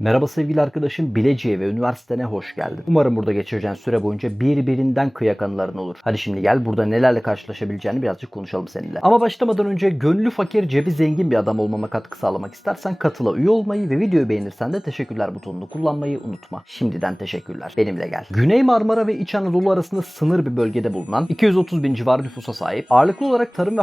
Merhaba sevgili arkadaşım Bilecik'e ve üniversitene hoş geldin. Umarım burada geçireceğin süre boyunca birbirinden kıyak anıların olur. Hadi şimdi gel burada nelerle karşılaşabileceğini birazcık konuşalım seninle. Ama başlamadan önce gönlü fakir cebi zengin bir adam olmama katkı sağlamak istersen katıla üye olmayı ve videoyu beğenirsen de teşekkürler butonunu kullanmayı unutma. Şimdiden teşekkürler. Benimle gel. Güney Marmara ve İç Anadolu arasında sınır bir bölgede bulunan 230 bin civarı nüfusa sahip ağırlıklı olarak tarım ve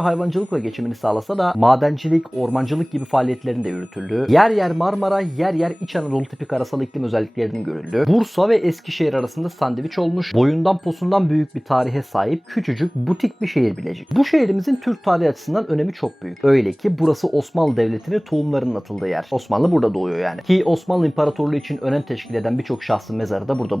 hayvancılıkla geçimini sağlasa da madencilik, ormancılık gibi faaliyetlerin de yürütüldüğü, yer yer Marmara, yer yer İç Anadolu tipi karasal iklim özelliklerinin görüldüğü, Bursa ve Eskişehir arasında sandviç olmuş, boyundan posundan büyük bir tarihe sahip küçücük butik bir şehir Bilecik. Bu şehrimizin Türk tarihi açısından önemi çok büyük. Öyle ki burası Osmanlı Devleti'nin tohumlarının atıldığı yer. Osmanlı burada doğuyor yani. Ki Osmanlı İmparatorluğu için önem teşkil eden birçok şahsın mezarı da burada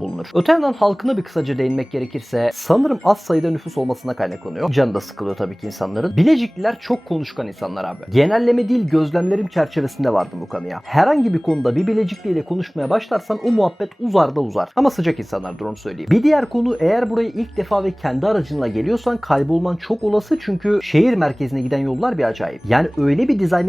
bulunur. Öte yandan halkına bir kısaca değinmek gerekirse sanırım az sayıda nüfus olmasına kaynaklanıyor. Canı da sıkılıyor tabii ki insanların. Bilecikliler çok konuşkan insanlar abi. Genelleme değil gözlemlerim çerçevesinde vardım bu kanıya. Herhangi bir konuda bir Bilecikliyle konuşmaya başlarsan o muhabbet uzar da uzar. Ama sıcak insanlardır onu söyleyeyim. Bir diğer konu eğer buraya ilk defa ve kendi aracınla geliyorsan kaybolman çok olası çünkü şehir merkezine giden yollar bir acayip. Yani öyle bir dizayn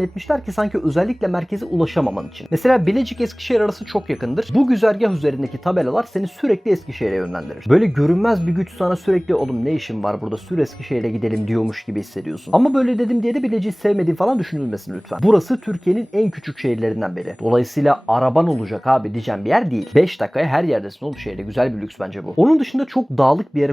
etmişler ki sanki özellikle merkeze ulaşamaman için. Mesela Bilecik Eskişehir arası çok yakındır. Bu güzergah üzerindeki tabelalar seni sürekli Eskişehir'e yönlendirir. Böyle görünmez bir güç sana sürekli oğlum ne işin var burada sür Eskişehir'e gidelim diyormuş gibi hissediyorsun. Ama böyle dedim diye de Bilecik'i sevmediğin falan düşünülmesin lütfen. Burası Türkiye'nin en küçük şehirlerinden biri. Dolayısıyla araban olacak abi diyeceğim bir yer değil. 5 dakikaya her yerdesin oğlum şehirde. Güzel bir lüks bence bu. Onun dışında çok dağlık bir yere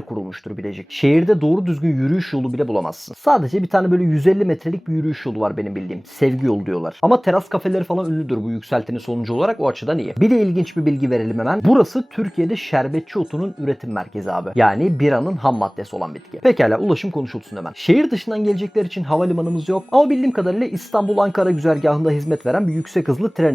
kurulmuştur Bilecik. Şehirde doğru düzgün yürüyüş yolu bile bulamazsın. Sadece bir tane böyle 150 metrelik bir yürüyüş yolu var benim bildiğim. Sevgi yolu diyorlar. Ama teras kafeleri falan ünlüdür bu yükseltinin sonucu olarak o açıdan iyi. Bir de ilginç bir bilgi verelim hemen. Burası Türkiye'de şerbetçi otunun üretim merkezi abi. Yani biranın ham maddesi olan bitki. Pekala ulaşım konuşulsun hemen. Şehir dışından gelecekler için havalimanımız yok ama bildiğim kadarıyla İstanbul-Ankara güzergahında hizmet veren bir yüksek hızlı tren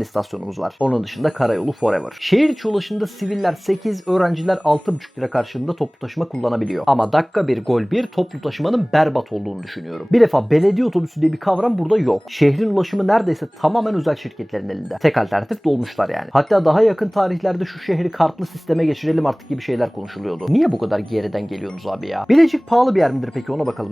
istasyonumuz var. Onun dışında karayolu forever. Şehir içi ulaşımda siviller 8, öğrenciler 6,5 lira karşılığında toplu taşıma kullanabiliyor. Ama dakika bir gol bir toplu taşımanın berbat olduğunu düşünüyorum. Bir defa belediye otobüsü diye bir kavram burada yok. Şehrin ulaşımı neredeyse tamamen özel şirketlerin elinde. Tek alternatif dolmuşlar yani. Hatta daha yakın tarihlerde şu şehri kartlı sisteme geçirelim artık gibi şeyler konuşuluyordu. Niye bu kadar geriden geliyorsunuz abi ya? Bilecik pahalı bir yer midir peki ona bakalım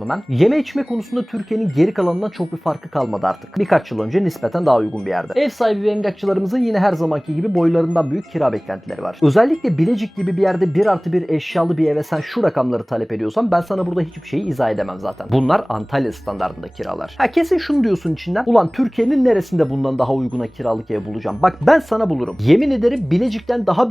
hemen. Yeme içme konusunda Türkiye'nin geri kalanından çok bir farkı kalmadı artık. Birkaç yıl önce nispeten daha uygun bir yerde. Ev sahibi ve emlakçılarımızın yine her zamanki gibi boylarından büyük kira beklentileri var. Özellikle Bilecik gibi bir yerde 1 artı 1 eşyalı bir eve sen şu rakamları talep ediyorsan ben sana burada hiçbir şeyi izah edemem zaten. Bunlar Antalya standartında kiralar. Ha kesin şunu diyorsun içinden. Ulan Türkiye'nin neresinde bundan daha uyguna kiralık ev bulacağım? Bak ben sana bulurum. Yemin ederim Bilecik'ten daha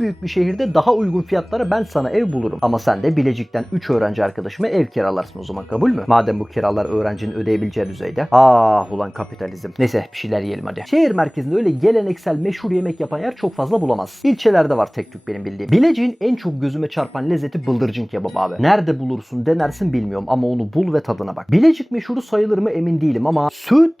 büyük bir şehirde daha uygun fiyatlara ben sana ev bulurum. Ama sen de Bilecik'ten 3 öğrenci arkadaşıma ev kiralarsın o zaman kabul mü? Madem bu kiralar öğrencinin ödeyebileceği düzeyde. Ah ulan kapitalizm. Neyse bir şeyler yiyelim hadi. Şehir merkezinde öyle geleneksel meşhur yemek yapan yer çok fazla bulamaz. İlçelerde var tek tük benim bildiğim. Bilecik'in en çok gözüme çarpan lezzeti bıldırcın kebabı abi. Nerede bulursun denersin bilmiyorum ama onu bul ve tadına bak. Bilecik meşhuru sayılır mı emin değilim ama Söğüt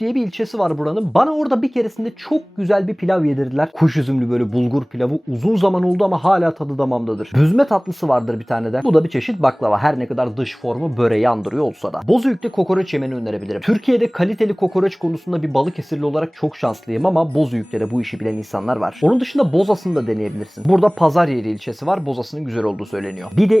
diye bir ilçesi var buranın. Bana orada bir keresinde çok güzel bir pilav yedirdiler. Kuş üzümlü böyle bulgur pilavı. Uzun zaman oldu ama hala tadı damamdadır. Büzme tatlısı vardır bir tane de. Bu da bir çeşit baklava. Her ne kadar dış formu böreği andırıyor olsa da. Bozüyük'te kokoreç yemeni önerebilirim. Türkiye'de kaliteli kokoreç konusunda bir Balıkesirli olarak çok şanslıyım ama Bozüyük'te de bu işi bilen insanlar var. Onun dışında Bozası'nı da deneyebilirsin. Burada Pazar Yeri ilçesi var. Bozası'nın güzel olduğu söyleniyor. Bir de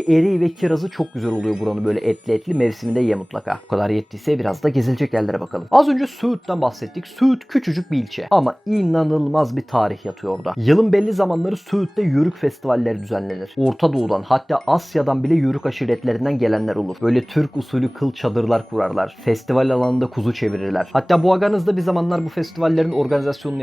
eriği ve kirazı çok güzel oluyor buranın böyle etli etli mevsiminde ye mutlaka. Bu kadar yettiyse biraz da gezilecek yerlere bakalım. Az önce Söğüt'ten bahsettik. Söğüt küçücük bir ilçe ama inanılmaz bir tarih yatıyor orada. Yılın belli zamanları Söğüt'te yörük festivalleri düzenlenir. Orta Doğu'dan hatta Asya'dan bile yörük aşiretlerinden gelenler olur. Böyle Türk usulü kıl çadırlar kurarlar. Festival alanında kuzu çevirirler. Hatta bu aganız da bir zamanlar bu festivallerin organizasyonunu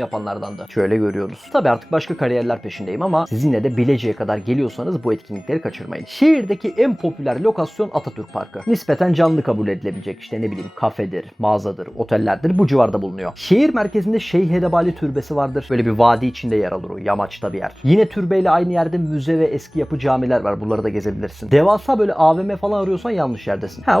yapanlardandı. Şöyle görüyoruz. Tabi artık başka kariyerler peşindeyim ama siz yine de Bilecik'e kadar geliyorsanız bu etkinlikleri kaçırmayın. Şehirdeki en popüler lokasyon Atatürk Parkı. Nispeten canlı kabul edilebilecek işte ne bileyim kafedir, mağazadır, otellerdir bu civarda bulunuyor. Şehir merkezinde Şeyh Hedebali Türbesi vardır. Böyle bir vadi içinde yer alır o yamaçta bir yer. Yine türbeyle aynı yerde müze ve eski yapı camiler var. Buraları da gezebilirsin. Devasa böyle AVM falan arıyorsan yanlış yerdesin. Ha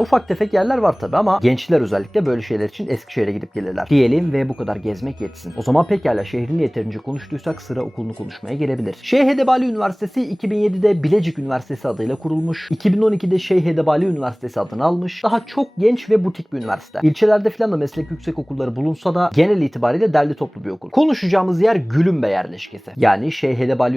ufak tefek yerler var tabi ama gençler özellikle böyle şeyler için Eskişehir'e gidip gelirler. Diyelim ve bu kadar gezmek yetsin. O zaman pekala şehrini yeterince konuştuysak sıra okulunu konuşmaya gelebilir. Şeyh Hedebali Üniversitesi 2007'de Bilecik Üniversitesi adıyla kurulmuş. 2012'de Şeyh Hedebali Üniversitesi adını almış. Daha çok genç ve butik bir üniversite. İlçelerde falan da meslek yüksek okulları bulunsa da genel itibariyle derli toplu bir okul. Konuşacağımız yer Gülümbe yerleşkesi. Yani Şeyh Hedebali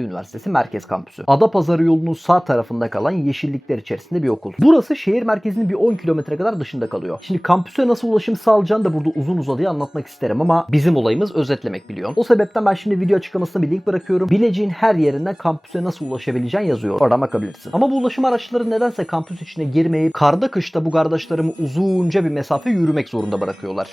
Üniversitesi merkez kampüsü. Adapazarı yolunun sağ tarafında kalan yeşillikler içerisinde bir okul. Burası şehir merkezinin bir 10 kilometre kadar dışında kalıyor. Şimdi kampüse nasıl ulaşım sağlayacağını da burada uzun uzadıya anlatmak isterim ama bizim olayımız özetlemek biliyorsun. O sebepten ben şimdi video açık açıklamasına bir link bırakıyorum. Bilecik'in her yerinden kampüse nasıl ulaşabileceğin yazıyor. Oradan bakabilirsin. Ama bu ulaşım araçları nedense kampüs içine girmeyip karda kışta bu kardeşlerimi uzunca bir mesafe yürümek zorunda bırakıyorlar.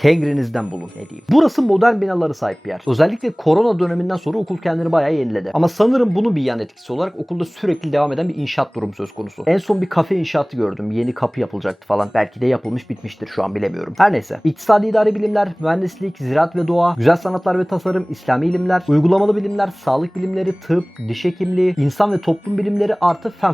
Tengrinizden bulun ne diyeyim. Burası modern binaları sahip bir yer. Özellikle korona döneminden sonra okul kendini bayağı yeniledi. Ama sanırım bunun bir yan etkisi olarak okulda sürekli devam eden bir inşaat durumu söz konusu. En son bir kafe inşaatı gördüm. Yeni kapı yapılacaktı falan. Belki de yapılmış bitmiştir şu an bilemiyorum. Her neyse. İktisadi idari bilimler, mühendislik, ziraat ve doğa, güzel sanatlar ve tasarım, İslami ilimler, uygulamalı bilimler, sağlık bilimleri, tıp, diş hekimliği, insan ve toplum bilimleri artı fen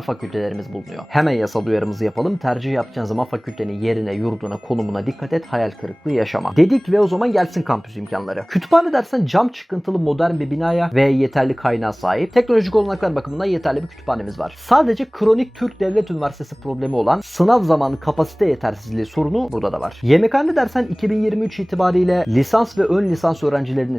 fakültelerimiz bulunuyor. Hemen yasal uyarımızı yapalım. Tercih yapacağın zaman fakültenin yerine, yurduna, konumuna dikkat et. Hayal kırıklığı yaşama. Dedik ve o zaman gelsin kampüs imkanları. Kütüphane dersen cam çıkıntılı modern bir binaya ve yeterli kaynağa sahip. Teknolojik olanaklar bakımından yeterli bir kütüphanemiz var. Sadece kronik Türk Devlet Üniversitesi problemi olan sınav zamanı kapasite yetersizliği sorunu burada da var. Yemekhane dersen 2023 itibariyle lisans ve ön lisans öğrencilerinin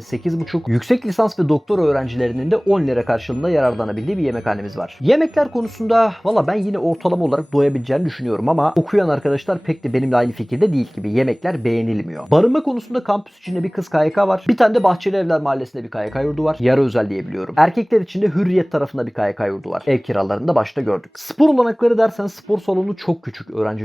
8,5, yüksek lisans ve doktora öğrencilerinin de 10 lira karşılığında yararlanabildiği bir yemekhanemiz var. Yemekler konusunda valla ben yine ortalama olarak doyabileceğini düşünüyorum ama okuyan arkadaşlar pek de benimle aynı fikirde değil gibi. Yemekler beğenilmiyor. Barınma konusunda kampüs içinde bir kız KYK var. Bir tane de Bahçeli Evler Mahallesi'nde bir KYK yurdu var. Yarı özel diyebiliyorum. Erkekler için de Hürriyet tarafında bir KYK yurdu var. Ev kiralarını da başta gördük. Spor olanakları dersen spor salonu çok küçük öğrenci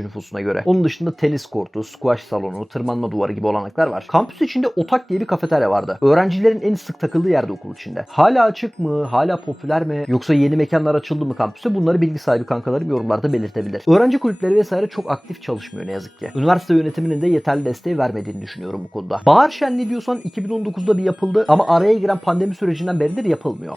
nüfusuna göre. Onun dışında tenis kortu, squash salonu, tırmanma duvarı gibi olanaklar var. Kampüs içinde Otak diye bir kafeterya vardı. Öğrencilerin en sık takıldığı yerde okul içinde. Hala açık mı? Hala popüler mi? Yoksa yeni mekanlar açıldı mı kampüste? Bunları bilgi sahibi kankalarım yorumlarda belirtebilir. Öğrenci kulüpleri vesaire çok aktif çalışmıyor ne yazık ki. Üniversite yönetiminin de yeterli desteği vermediğini düşünüyorum bu konuda. Bahar Şenliği diyorsan 2019'da bir yapıldı ama araya giren pandemi sürecinden beridir yapılmıyor.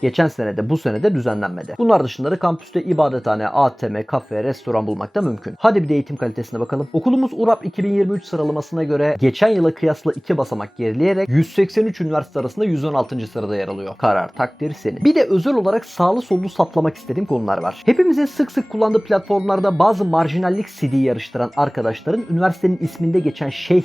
Geçen sene de bu sene de düzenlenmedi. Bunlar dışında da kampüste ibadethane, ATM, kafe, restoran bulmak da mümkün. Hadi bir de eğitim kalitesine bakalım. Okulumuz URAP 2023 sıralamasına göre geçen yıla kıyasla 2 basamak gerileyerek 183 üniversite arasında 116. sırada yer alıyor. Karar takdir senin. Bir de özel olarak sağlı sollu saplamak istediğim konular var. Hepimizin sık sık kullandığı platformlarda bazı marjinallik CD yarıştıran arkadaşların üniversitenin isminde geçen şeyh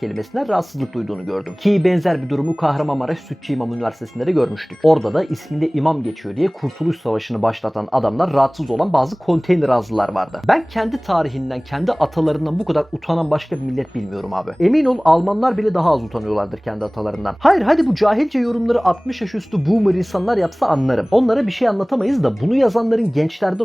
kelimesinden rahatsızlık duyduğunu gördüm. Ki benzer bir durumu Kahramanmaraş Sütçü İmam Üniversitesi'nde de görmüştük. Orada da isminde imam geçiyor diye Kurtuluş Savaşı'nı başlatan adamlar rahatsız olan bazı konteyner ağızlılar vardı. Ben kendi tarihinden, kendi atalarından bu kadar utanan başka bir millet bilmiyorum abi. Emin ol Almanlar bile daha az utanıyorlardır kendi atalarından. Hayır hadi bu cahilce yorumları 60 yaş üstü boomer insanlar yapsa anlarım. Onlara bir şey anlatamayız da bunu yazanların gençlerden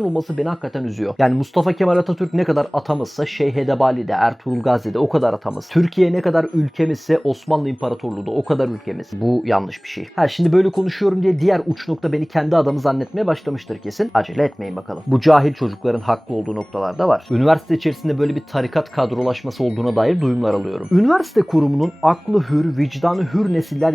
olması beni hakikaten üzüyor. Yani Mustafa Kemal Atatürk ne kadar atamızsa Şeyh Edebali'de, Ertuğrul Gazi'de o kadar atamız. Türkiye ne kadar ülkemizse Osmanlı İmparatorluğu da o kadar ülkemiz. Bu yanlış bir şey. Ha şimdi böyle konuşuyorum diye diğer uç nokta beni kendi adamı zannetmeye başlamıştır kesin. Acele etmeyin bakalım. Bu cahil çocukların haklı olduğu noktalar da var. Üniversite içerisinde böyle bir tarikat kadrolaşması olduğuna dair duyumlar alıyorum. Üniversite kurumunun aklı hür, vicdanı hür nesiller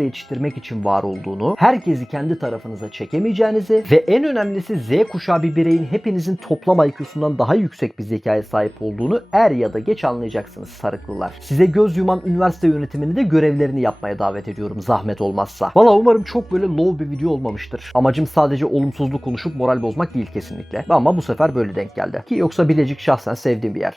yetiştirmek için var olduğunu, herkesi kendi tarafınıza çekemeyeceğinizi ve en önemlisi Z kuşağı bir bireyin hepinizin toplam IQ'sundan daha yüksek bir zekaya sahip olduğunu er ya da geç anlayacaksınız sarıklılar. Size göz yuman üniversite yönetimini de görevlerini yapmaya davet ediyorum zahmet olmazsa. Valla umarım çok böyle low bir video olmamıştır. Amacım sadece olumsuzluk konuşup moral bozmak değil kesinlikle. Ama bu sefer böyle denk geldi. Ki yoksa Bilecik şahsen sevdiğim bir yer.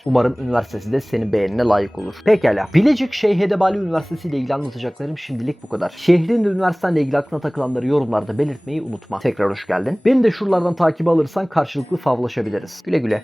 Umarım üniversitesi de senin beğenine layık olur. Pekala. Bilecik Şeyh Edebali Üniversitesi ile ilgili anlatacaklarım şimdilik bu kadar. Şehrin de üniversitenle ilgili aklına takılanları yorumlarda belirtmeyi unutma. Tekrar hoş geldin. Beni de şuralardan takip alırsan karşılıklı favlaşabiliriz. Güle güle.